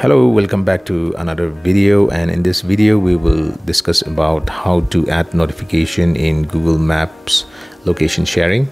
Hello, welcome back to another video and in this video we will discuss about how to add notification in Google Maps location sharing.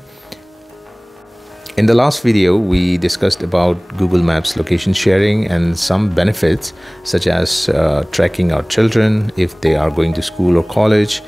In the last video we discussed about Google Maps location sharing and some benefits such as uh, tracking our children if they are going to school or college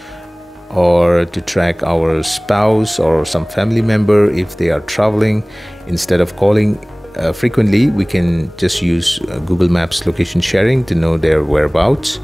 or to track our spouse or some family member if they are traveling instead of calling uh, frequently we can just use uh, Google Maps location sharing to know their whereabouts.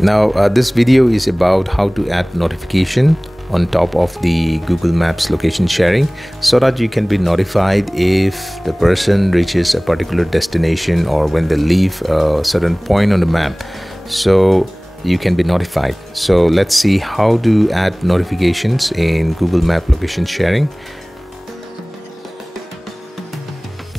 Now uh, this video is about how to add notification on top of the Google Maps location sharing so that you can be notified if the person reaches a particular destination or when they leave a certain point on the map. So you can be notified. So let's see how to add notifications in Google Map location sharing.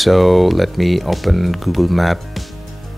So let me open Google Map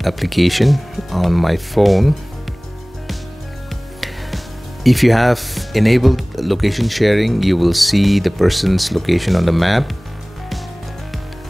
application on my phone. If you have enabled location sharing you will see the person's location on the map.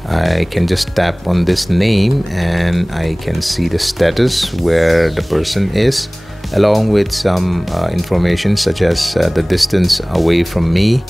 I can just tap on this name and I can see the status where the person is along with some uh, information such as uh, the distance away from me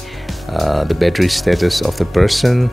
uh, the battery status of the person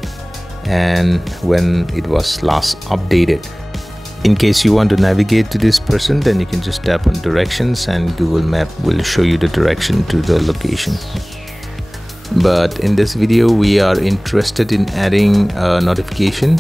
and when it was last updated. In case you want to navigate to this person then you can just tap on directions and google map will show you the direction to the location. But in this video we are interested in adding a notification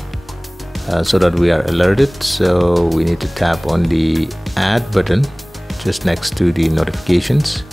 uh, so that we are alerted. So we need to tap on the add button just next to the notifications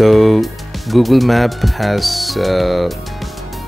so Google Map has uh,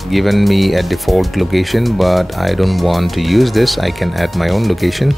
given me a default location but I don't want to use this. I can add my own location.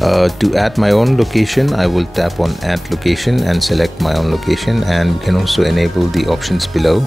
Uh, to add my own location I will tap on add location and select my own location and we can also enable the options below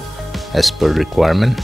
as per requirement.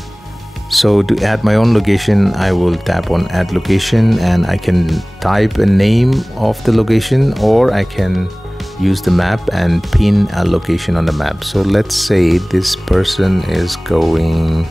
So to add my own location I will tap on add location and I can type a name of the location or I can use the map and pin a location on the map. So let's say this person is going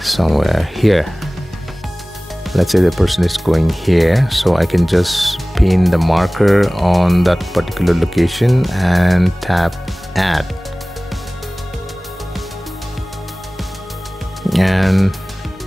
somewhere here. Let's say the person is going here. So I can just pin the marker on that particular location and tap add. And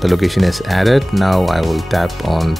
the location is added. Now I will tap on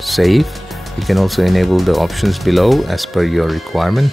save you can also enable the options below as per your requirement.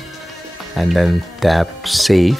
And then tap save.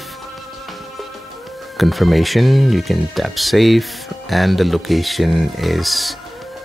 Confirmation you can tap save. And the location is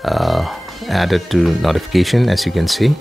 uh, added to notification as you can see.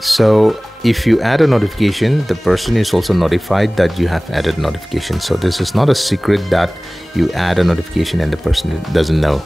So if you add a notification the person is also notified that you have added notification. So this is not a secret that you add a notification and the person doesn't know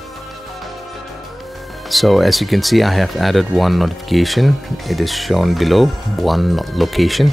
so as you can see I have added one notification. It is shown below one location.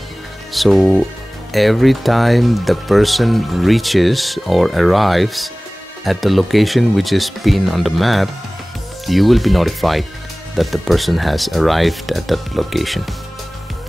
So every time the person reaches or arrives at the location which is pinned on the map you will be notified that the person has arrived at that location.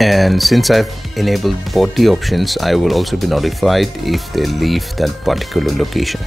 And since I've enabled both the options I will also be notified if they leave that particular location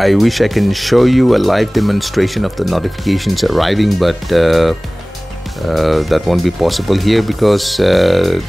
I wish I can show you a live demonstration of the notifications arriving but uh, uh, that won't be possible here because uh,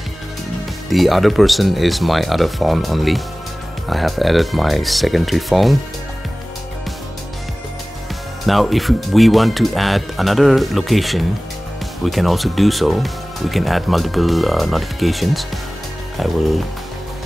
the other person is my other phone only. I have added my secondary phone. Now if we want to add another location we can also do so. We can add multiple uh, notifications. I will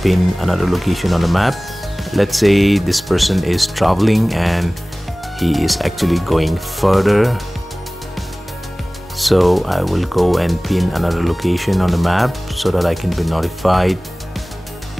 pin another location on the map let's say this person is traveling and he is actually going further. So I will go and pin another location on the map so that I can be notified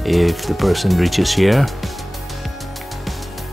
if the person reaches here.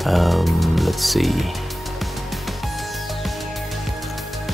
Um, let's see.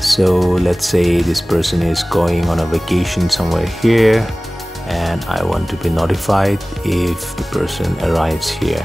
So let's say this person is going on a vacation somewhere here and I want to be notified if the person arrives here.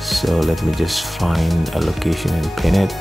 So let me just find a location and pin it.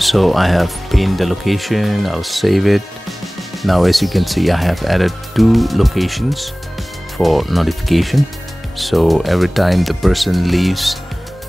So I have pinned the location I'll save it. Now as you can see I have added two locations for notification. So every time the person leaves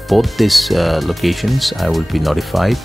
both these uh, locations I will be notified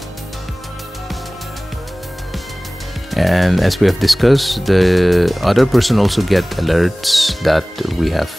and as we have discussed the other person also get alerts that we have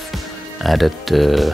added uh,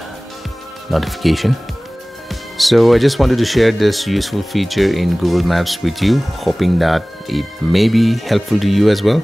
notification. So I just wanted to share this useful feature in Google Maps with you hoping that it may be helpful to you as well.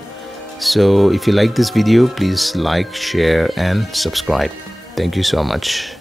So if you like this video please like share and subscribe. Thank you so much